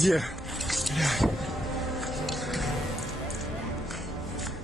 Где?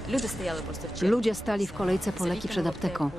Люди стояли просто в черзі. Ludzie stali w kolejce po leki przed apteką.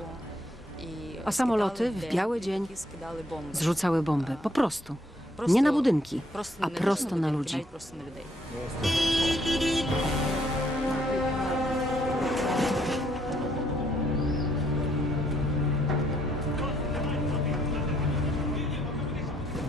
A samoloty w biały dzień Zrzucały bomby. Po prostu. Nie na budynki, a prosto na ludzi.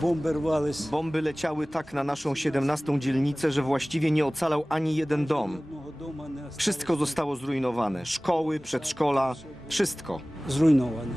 Просто на людей. Бомби рвались. Bomby leciały tak na naszą 17 dzielnicę, że właściwie nie ocalał ani jeden dom. Одного дома не осталось. Wszystko zostało zrujnowane. Szkoły, przedszkola, wszystko. Зруйноване.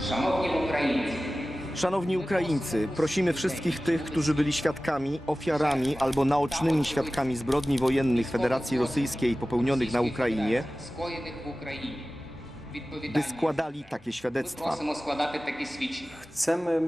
Szanowni Ukraińcy, Szanowni Ukraińcy, prosimy wszystkich tych, którzy byli świadkami, ofiarami albo naocznymi świadkami zbrodni wojennych Federacji Rosyjskiej popełnionych na Ukrainie, скоєних в Україні. by składali takie świadectwa. Chcemy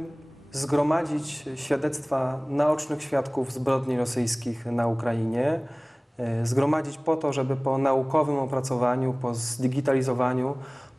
zgromadzić świadectwa naocznych świadków zbrodni rosyjskich na Ukrainie, e, zgromadzić po to, żeby po naukowym opracowaniu, po zdigitalizowaniu,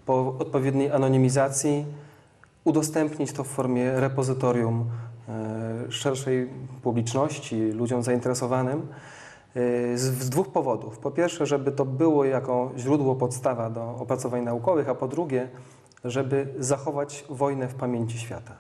po odpowiedniej anonimizacji udostępnić to w formie repozytorium e, szerszej publiczności, ludziom zainteresowanym e, Z, dwóch powodów. Po pierwsze, żeby to było jako źródło, podstawa do opracowań naukowych, a po drugie, żeby zachować wojnę w pamięci świata.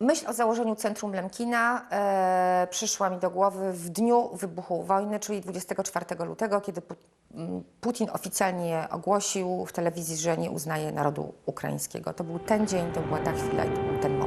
Myśl o założeniu Centrum Lemkina e, przyszła mi do głowy w dniu wybuchu wojny, czyli 24 lutego, kiedy Pu- m, Putin oficjalnie ogłosił w telewizji, że nie uznaje narodu ukraińskiego. To był ten dzień, to była ta chwila i to był ten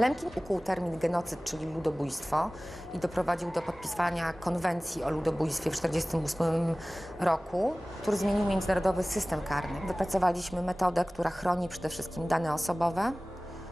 Lemkin ukuł termin genocyd, czyli ludobójstwo i doprowadził do podpisania konwencji o ludobójstwie w 1948 roku, który zmienił międzynarodowy system karny. Wypracowaliśmy metodę, która chroni przede wszystkim dane osobowe.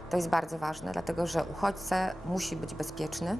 To jest bardzo ważne, dlatego że uchodźca musi być bezpieczny,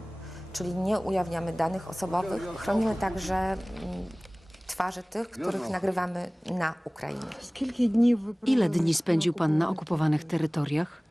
czyli nie ujawniamy danych osobowych. Chronimy także mm, twarzy tych, których nagrywamy na Ukrainie. Ile dni spędził pan na okupowanych terytoriach?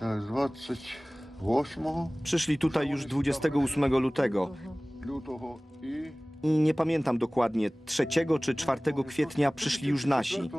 Tak, 20. Przyszli tutaj już 28 lutego i nie pamiętam dokładnie, 3 czy 4 kwietnia przyszli już nasi.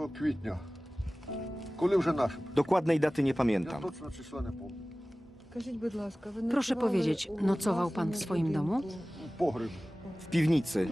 Dokładnej daty nie pamiętam. Proszę powiedzieć, nocował pan w swoim domu? W piwnicy.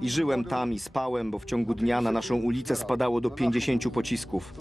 I żyłem tam i spałem, bo w ciągu dnia na naszą ulicę spadało do 50 pocisków.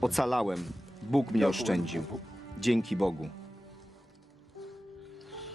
Ocalałem. Bóg mnie oszczędził. Dzięki Bogu.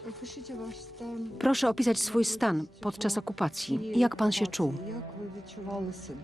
Опишіть ваш стан. Proszę opisać swój stan podczas okupacji. Jak pan się czuł? Як ви відчували себе?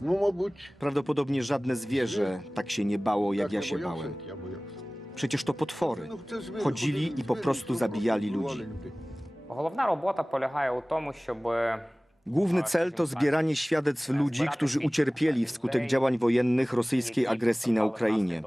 Ну, мабуть, Prawdopodobnie żadne zwierzę tak się nie bało, jak так ja się боявся, bałem. як я боявся. Przecież to potwory. Ну, це звірі Chodzili ходили, i po звірі, prostu що zabijali вбивали ludzi. людей. Головна робота полягає у тому, щоб Główny cel to zbieranie świadectw ludzi, którzy ucierpieli wskutek działań wojennych rosyjskiej agresji na Ukrainie.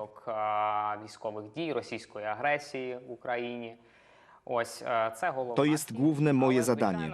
To jest główne moje zadanie.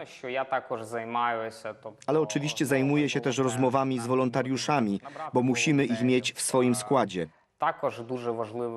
Ale oczywiście zajmuję się też rozmowami z wolontariuszami, bo musimy ich mieć w swoim składzie.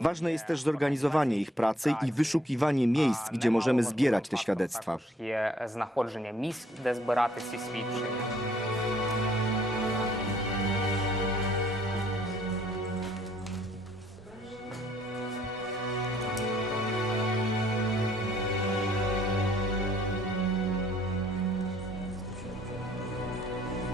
Ważne jest też zorganizowanie ich pracy i wyszukiwanie miejsc, gdzie możemy zbierać te świadectwa. Miejsc, gdzie zbierać te świadectwa.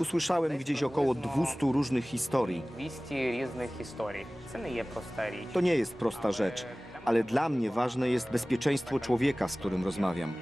Usłyszałem gdzieś około 200 różnych historii. To nie jest prosta rzecz, ale dla mnie ważne jest bezpieczeństwo człowieka, z którym rozmawiam.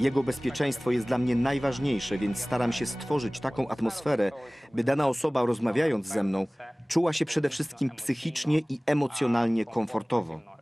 Jego bezpieczeństwo jest dla mnie najważniejsze, więc staram się stworzyć taką atmosferę, by dana osoba rozmawiając ze mną czuła się przede wszystkim psychicznie i emocjonalnie komfortowo.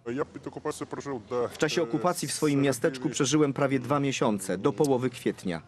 W czasie okupacji w swoim miasteczku przeżyłem prawie dwa miesiące, do połowy kwietnia.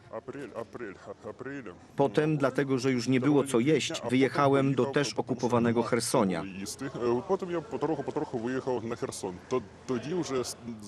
Potem, dlatego że już nie było co jeść, wyjechałem do też okupowanego Hersonia. Potem wyjechał na To.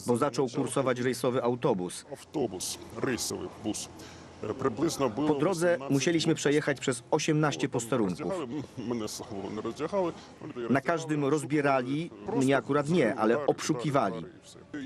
Bo zaczął kursować rejsowy autobus. Autobus, rejsowy bus. Po drodze musieliśmy przejechać przez 18 posterunków. Na każdym rozbierali, mnie akurat nie, ale obszukiwali.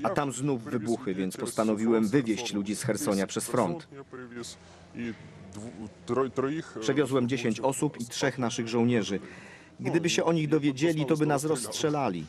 A tam znów wybuchy, więc postanowiłem wywieźć ludzi z Hersonia przez front. Przewiozłem 10 osób i trzech naszych żołnierzy. Gdyby się o nich dowiedzieli, to by nas rozstrzelali.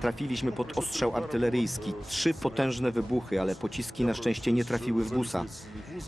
Trafiliśmy pod ostrzał artyleryjski. Trzy potężne wybuchy, ale pociski na szczęście nie trafiły w busa.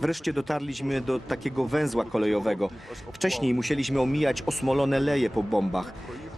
Wreszcie dotarliśmy do takiego węzła kolejowego. Wcześniej musieliśmy omijać osmolone leje po bombach,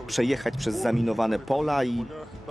przejechać przez zaminowane pola i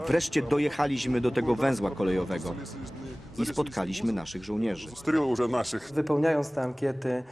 wreszcie dojechaliśmy do tego węzła kolejowego i spotkaliśmy naszych żołnierzy. Wypełniając te ankiety,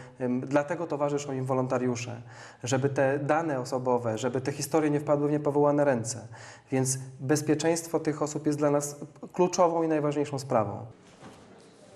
dlatego towarzyszą im wolontariusze, żeby te dane osobowe, żeby te historie nie wpadły w nie niepowołane ręce. Więc bezpieczeństwo tych osób jest dla nas kluczową i najważniejszą sprawą.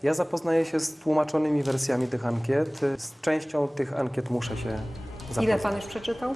Ja zapoznaję się z tłumaczonymi wersjami tych ankiet. Z częścią tych ankiet muszę się zapoznać. Ile pan już przeczytał?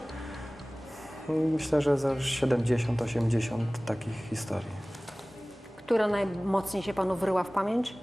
Myślę, że za 70-80 takich historii. Która najmocniej się panu wryła w pamięć?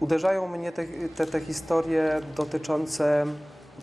Uderzają mnie te, te, te historie dotyczące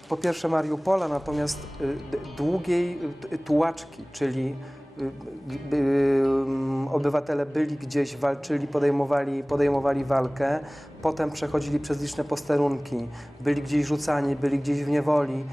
po pierwsze Mariupola, natomiast y, długiej y, tułaczki, czyli y, y, y, obywatele byli gdzieś, walczyli, podejmowali, podejmowali walkę, potem przechodzili przez liczne posterunki, byli gdzieś rzucani, byli gdzieś w niewoli.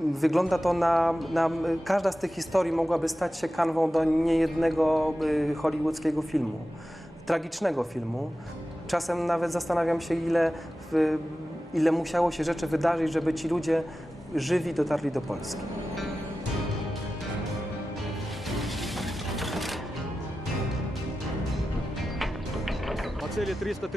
Wygląda to na, na... Każda z tych historii mogłaby stać się kanwą do niejednego y, hollywoodzkiego filmu, tragicznego filmu. Czasem nawet zastanawiam się, ile, w, ile musiało się rzeczy wydarzyć, żeby ci ludzie żywi dotarli do Polski.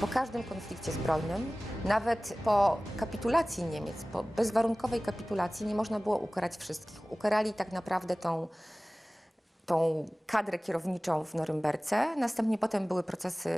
Po każdym konflikcie zbrojnym, nawet po kapitulacji Niemiec, po bezwarunkowej kapitulacji, nie można było ukarać wszystkich. Ukarali tak naprawdę tą, tą kadrę kierowniczą w Norymberce. Następnie potem były procesy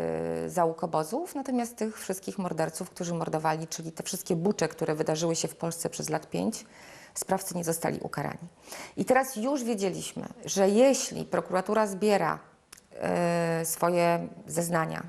załóg obozów, natomiast tych wszystkich morderców, którzy mordowali, czyli te wszystkie bucze, które wydarzyły się w Polsce przez lat pięć, sprawcy nie zostali ukarani. I teraz już wiedzieliśmy, że jeśli prokuratura zbiera e, swoje zeznania,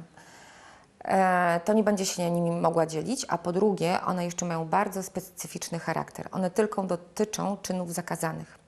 e, to nie będzie się nimi mogła dzielić, a po drugie, one jeszcze mają bardzo specyficzny charakter. One tylko dotyczą czynów zakazanych.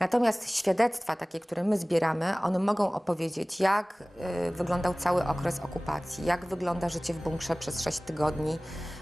Natomiast świadectwa takie, które my zbieramy, one mogą opowiedzieć, jak y, wyglądał cały okres okupacji, jak wygląda życie w bunkrze przez 6 tygodni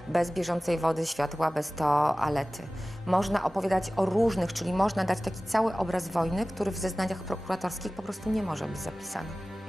bez bieżącej wody, światła, bez toalety. Można opowiadać o różnych, czyli można dać taki cały obraz wojny, który w zeznaniach prokuratorskich po prostu nie może być zapisany.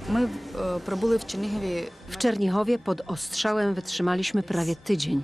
My e, w Czernichowie. W Czernichowie pod ostrzałem wytrzymaliśmy prawie tydzień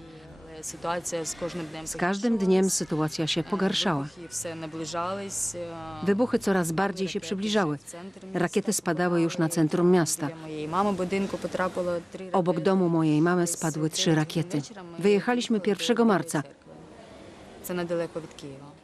z każdym dniem. Sytuacja się pogarszała. Wybuchy coraz bardziej się przybliżały. Rakiety spadały już na centrum miasta. Obok domu mojej mamy spadły trzy rakiety. Wyjechaliśmy 1 marca.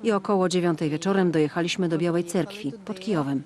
I około dziewiątej wieczorem dojechaliśmy do Białej Cerkwi pod Kijowem.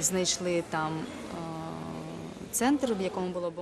Znaleźli tam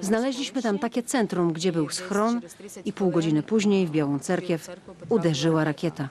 Znaleźliśmy tam takie centrum, gdzie był schron i pół godziny później w Białą Cerkiew uderzyła rakieta.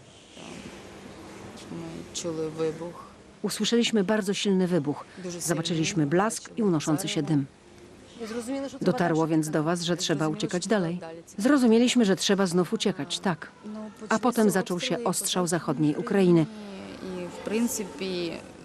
Usłyszeliśmy bardzo silny wybuch. Zobaczyliśmy blask i unoszący się dym. Dotarło więc do was, że trzeba uciekać dalej. Zrozumieliśmy, że trzeba znów uciekać, tak. A potem zaczął się ostrzał zachodniej Ukrainy.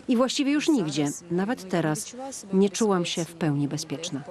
I właściwie już nigdzie, nawet teraz, nie czułam się w pełni bezpieczna.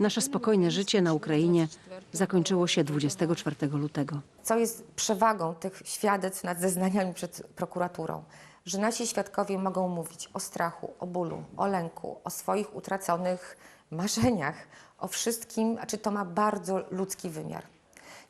Nasze spokojne życie na Ukrainie zakończyło się 24 lutego. Co jest przewagą tych świadectw nad zeznaniami przed prokuraturą? Że nasi świadkowie mogą mówić o strachu, o bólu, o lęku, o swoich utraconych marzeniach, o wszystkim, a czy to ma bardzo ludzki wymiar.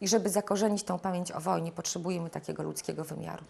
I żeby zakorzenić tą pamięć o wojnie, potrzebujemy takiego ludzkiego wymiaru.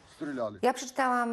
Ja przeczytałam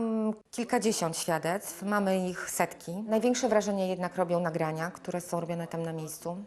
kilkadziesiąt świadectw, mamy ich setki. Największe wrażenie jednak robią nagrania, które są robione tam na miejscu.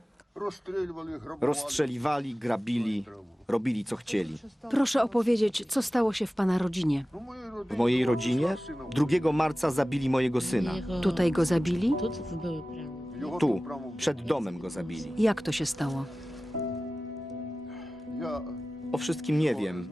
Rozstrzeliwali, grabili, robili co chcieli. Proszę opowiedzieć, co stało się w pana rodzinie. W mojej rodzinie 2 marca zabili mojego syna. Tutaj go zabili? Tu, przed domem go zabili. Jak to się stało? wszystkim nie wiem,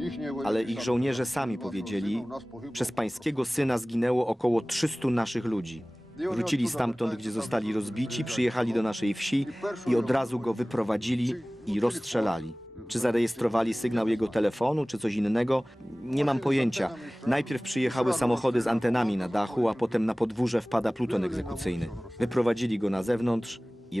ale ich żołnierze sami powiedzieli, przez pańskiego syna zginęło około 300 naszych ludzi. Wrócili stamtąd, gdzie zostali rozbici, przyjechali do naszej wsi i od razu go wyprowadzili i rozstrzelali. Czy zarejestrowali sygnał jego telefonu, czy coś innego? Nie mam pojęcia. Najpierw przyjechały samochody z antenami na dachu, a potem na podwórze wpada pluton egzekucyjny. Wyprowadzili go na zewnątrz, i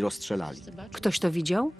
rozstrzelali. Ktoś to widział?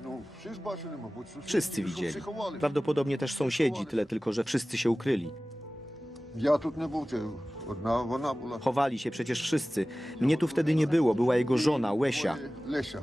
Wszyscy widzieli. Prawdopodobnie też sąsiedzi, tyle tylko, że wszyscy się ukryli. Ja tu nie byłem. Chowali się przecież wszyscy. Mnie tu wtedy nie było, była jego żona, Łesia. Lesia.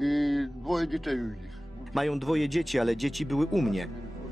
I dwoje dzieci u nich. Mają dwoje dzieci, ale dzieci były u mnie.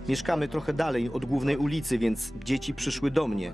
Mieszkamy trochę dalej od głównej ulicy, więc dzieci przyszły do mnie.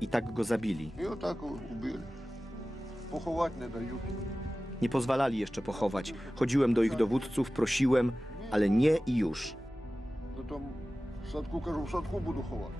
I tak go zabili. I o tak ubili. Pochować nie dają. Nie pozwalali jeszcze pochować. Chodziłem do ich dowódców, prosiłem, ale nie i już. No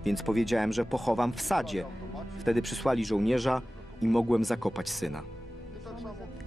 Więc powiedziałem, że pochowam w sadzie. Wtedy przysłali żołnierza i mogłem zakopać syna.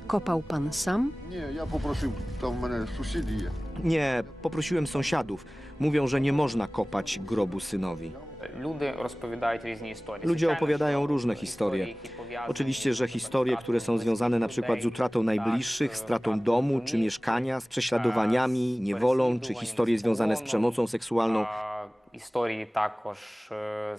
Kopał pan sam? Nie, ja poprosił, tam mnie sąsiedzi. Nie, poprosiłem sąsiadów. Mówią, że nie można kopać grobu synowi. Люди розповідають різні історії. Ludzie Звичайно, opowiadają що różne історії, historie. які пов'язані Oczywiście, że з historie, które są втратою związane na близьких przykład z людей, utratą tak, najbliższych, stratą wtratą domu czy domów, mieszkania, z prześladowaniami, niewolą, czy historie związane z przemocą seksualną. А, Історії також е,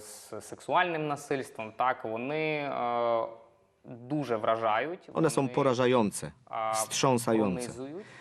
з сексуальним насильством, так вони е, дуже вражають. One są вони, porażające, а, wstrząsające.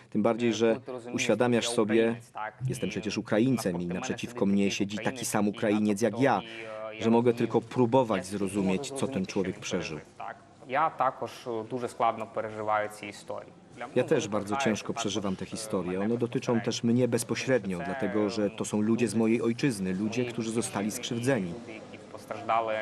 пронизують. Tym bardziej, że Коли ти розумієш, uświadamiasz що я sobie, українець, tak, jestem і przecież Ukraińcem i навпроти naprzeciwko мене mnie сидить siedzi taki українець, sam який Ukrainiec jak NATO, ja, і, е, я że mogę розумію, tylko próbować я zrozumieć, можу co ten зрозуміти, człowiek що він przeżył. Так. Я також е, дуже складно переживаю ці історії. Для- Ja ну, też вони bardzo торкаються ciężko також, przeżywam te е, historie. мене One dotyczą безпосередньо. też mnie bezpośrednio, dlatego że to są ludzie z mojej ojczyzny, ludzie, którzy zostali skrzywdzeni. Люди, які постраждали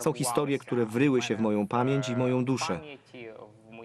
Są historie, które wryły się w moją pamięć i moją duszę.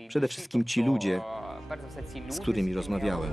Przede wszystkim ci ludzie, z którymi rozmawiałem.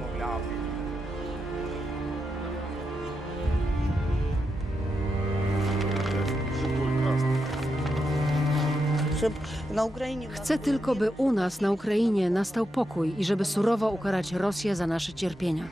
Chcę tylko, by u nas na Ukrainie nastał pokój i żeby surowo ukarać Rosję za nasze cierpienia.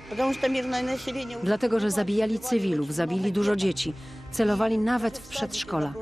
Dlatego, że zabijali cywilów, zabili dużo dzieci, celowali nawet w przedszkola.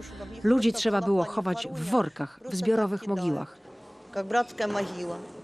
Ludzi trzeba było chować w workach, w zbiorowych mogiłach.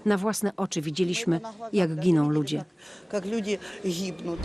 Na własne oczy widzieliśmy, jak giną ludzie. Jak ludzie gibną.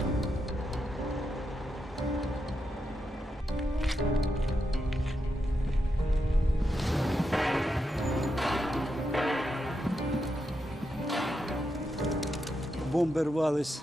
Бомби рвались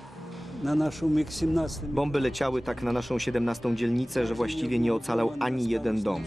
на нашу МiG-17. Bomby leciały tak na naszą 17 dzielnicę, że właściwie nie ocalał ani jeden dom.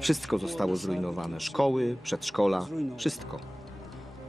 Wszystko zostało zrujnowane. Szkoły, przedszkola, wszystko.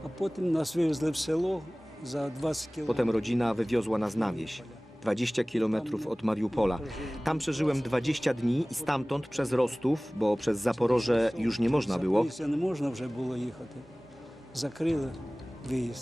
А потім нас вивезли в село за 20 кілометрів. Potem rodzina wywiozła nas na wieś. 20 kilometrów od Mariupola. Tam przeżyłem 20 dni i stamtąd przez Rostów, bo przez Zaporoże już nie można było, Запоріжжя не можна вже було їхати. Закрили виїзд.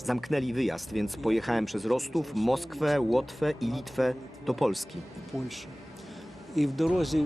Zamknęli wyjazd, więc pojechałem przez Rostów, Moskwę, Łotwę i Litwę do Polski. W drodze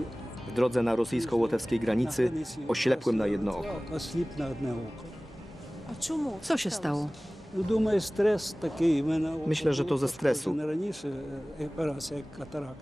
w drodze na rosyjsko-łotewskiej granicy oślepłem na jedno oko. Co się stało? Myślę, że to ze stresu.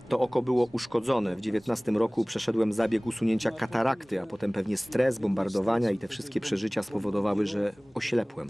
To oko było uszkodzone. W 19 roku przeszedłem zabieg usunięcia katarakty, a potem pewnie stres, bombardowania i te wszystkie przeżycia spowodowały, że oślepłem.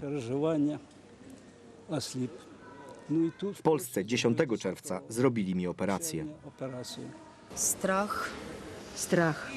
W Polsce 10 czerwca zrobili mi operację. Strach. Strach.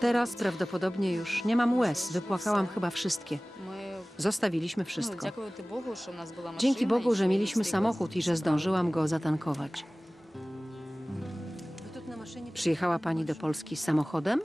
Teraz prawdopodobnie już nie mam łez. Wypłakałam chyba wszystkie. Zostawiliśmy wszystko. Dzięki Bogu, że mieliśmy samochód i że zdążyłam go zatankować. Przyjechała pani do Polski samochodem?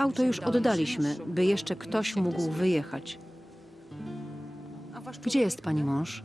Auto już oddaliśmy, by jeszcze ktoś mógł wyjechać. Gdzie jest pani mąż?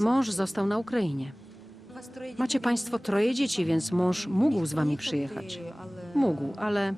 Mąż został na Ukrainie. Macie państwo troje dzieci, więc mąż mógł z wami przyjechać. Mógł, ale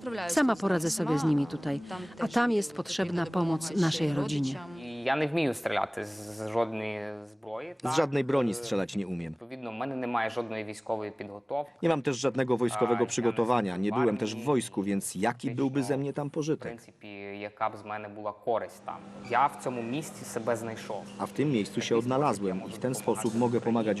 sama тут poradzę сама, sobie z nimi а tutaj. там A теж tam jest потрібна potrzebna допомога pomoc ще naszej rodzinie. родичам. І я не вмію стріляти з з жодної зброї. Z żadnej broni strzelać nie umiem. Відповідно, в мене немає жодної військової підготовки. Nie mam też żadnego wojskowego przygotowania. Nie byłem też w wojsku, więc jaki byłby ze mnie tam В pożytek? принципі, яка б з мене була користь там. Я в цьому місці себе znajшов. A w tym miejscu się odnalazłem i w ten sposób mogę pomagać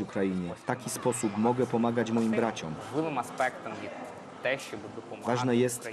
Ukrainie. W taki sposób mogę pomagać moim braciom. Важливим аспектом є те, щоб допомагати Ważne jest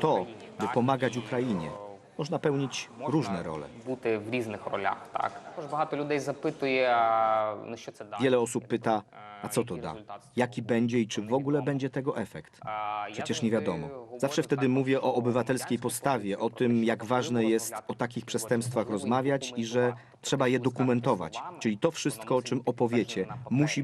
to, by pomagać Ukrainie. Można pełnić можна różne role. Бути в різних ролях, так. Також багато людей запитує, а, ну що це дасть. Wiele osób pyta, a co to Jaki da? rezultat z Jaki tego będzie i czy w ogóle będzie tego efekt? А, я Przecież завжди nie wiadomo. говорю Zawsze wtedy також, mówię o що obywatelskiej громадянська postawie, o позиція, tym, що jak ważne важливо jest розмовляти o takich про przestępstwach важливо rozmawiać i że документувати, trzeba je важливо dokumentować. ставити Czyli to wszystko, o czym opowiecie, musi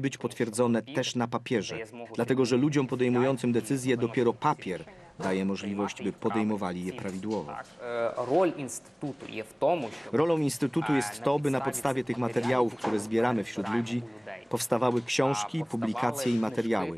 być potwierdzone też na papierze, dlatego że ludziom podejmującym decyzje dopiero papier daje możliwość, by podejmowali je prawidłowo. Tak, e, Rolą Instytutu jest to, by na podstawie tych materiałów, które zbieramy wśród ludzi, powstawały książki, publikacje i materiały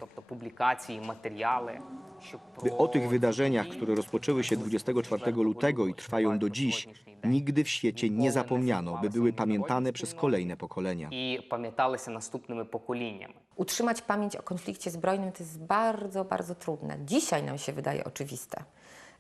by o tych wydarzeniach, które rozpoczęły się 24 lutego i trwają do dziś, nigdy w świecie nie zapomniano, by były pamiętane przez kolejne pokolenia. I pamiętały się następnymi pokoleniami. Utrzymać pamięć o konflikcie zbrojnym to jest bardzo, bardzo trudne. Dzisiaj nam się wydaje oczywiste,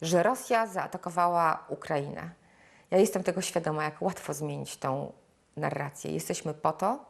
że Rosja zaatakowała Ukrainę. Ja jestem tego świadoma, jak łatwo zmienić tą narrację. Jesteśmy po to,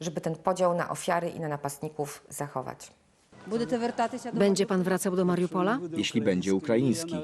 żeby ten podział na ofiary i na napastników zachować. Будете вертатися до Będzie pan wracał do Mariupola? Jeśli będzie ukraiński.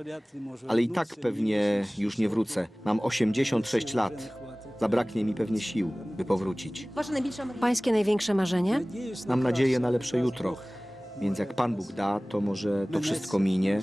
Ale i tak pewnie już nie wrócę. Mam 86 lat. Zabraknie mi pewnie sił, by powrócić. Ваша найбільша мрія? Pańskie największe marzenie? Mam nadzieję na lepsze jutro. Więc jak Pan Bóg da, to może to wszystko minie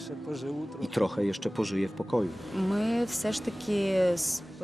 i trochę jeszcze pożyję w pokoju. Ми все ж таки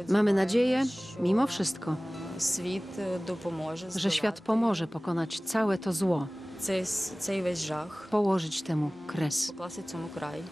Mamy nadzieję, mimo wszystko, світ е, допоможе że świat pomoże pokonać całe to zło, цей, цей весь жах. Положить тому крес. Покласти цьому край.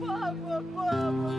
Папа, папа!